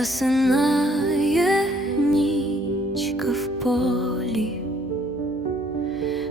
засинає нічка в полі,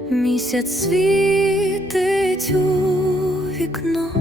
місяць світить у вікно,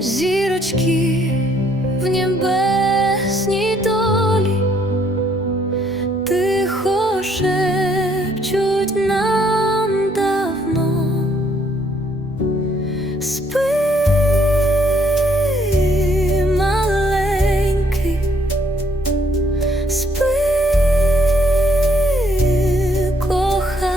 зірочки в небесній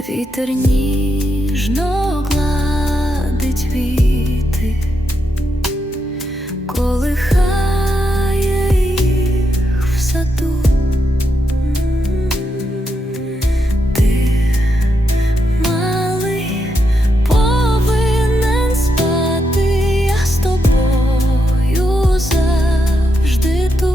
Вітер ніжно гладить віти, колихає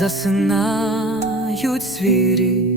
засинають звірі,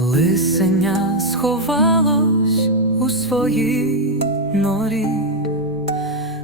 лисеня сховалось у своїй норі,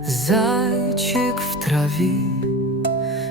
зайчик в траві,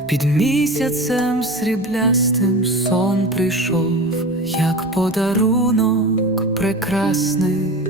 під місяцем сріблястим сон прийшов, як подарунок прекрасний.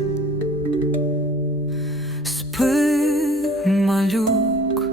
Спи, малюк,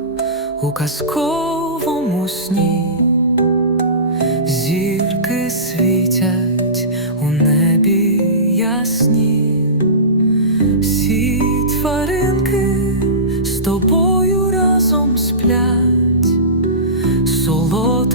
у казковому сні,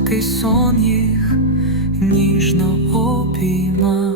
солодкий сон їх ніжно обіймав.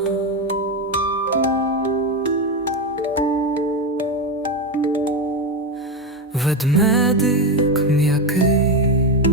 Ведмедик м'який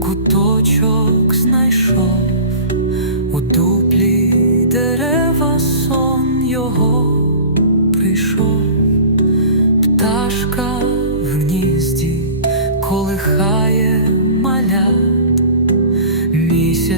куточок знайшов. У дуплі дерева сон його прийшов, пташка в гнізді колихає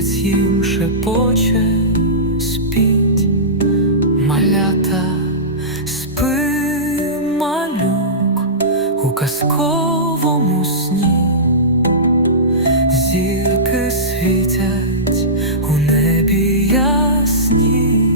місяць їм шепоче спіть малята, спи, малюк, у казковому сні, зірки світять у небі ясні,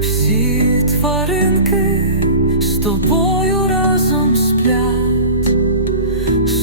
всі тваринки з тобою разом сплять,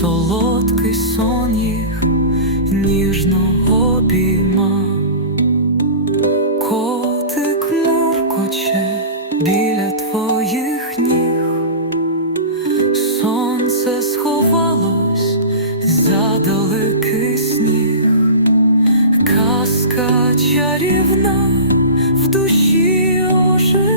солодкий сон їх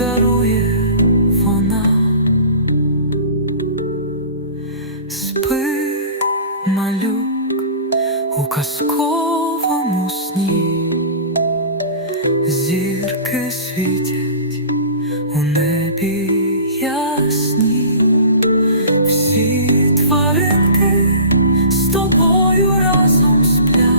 battle yet.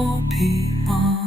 обіймав.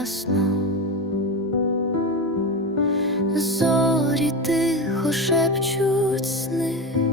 ясно, зорі тихо шепчуть сни.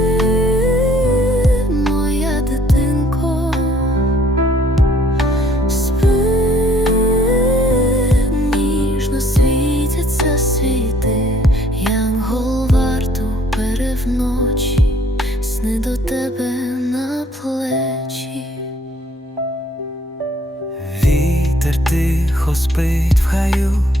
спить в хаю.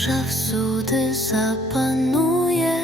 душа всюди запанує,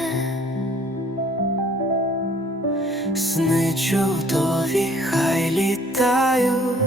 сни чудові хай літають,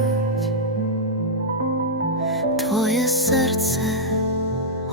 твоє серце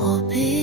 обіє.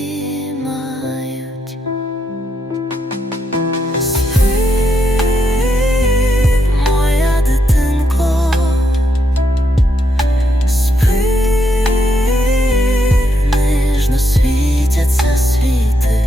necesites.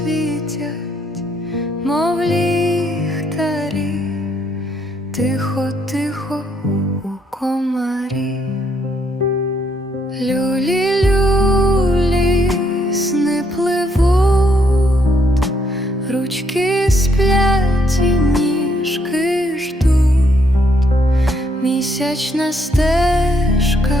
стежка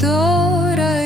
до раю.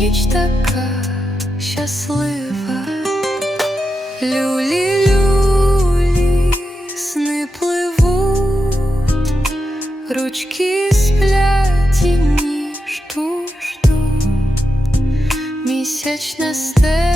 ніч така щаслива, люлі люлі сни пливуть, ручки спляті ніж тужду, місячна стежка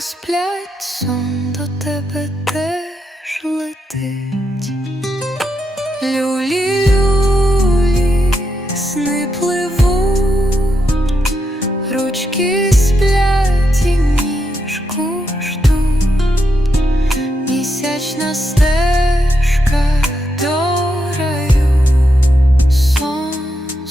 Los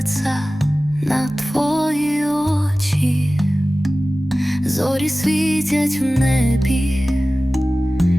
лиця на твої очі, зорі світять в небі,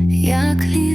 як ліс.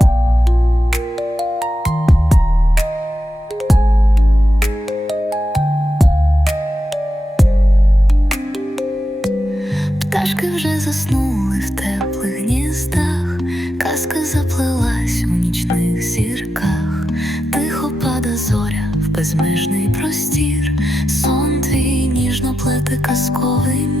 Пташки вже заснули в теплих гніздах, казка заплилась у нічних зірках, тихо пада зоря в безмежний простір, сон твій ніжно плете казковий.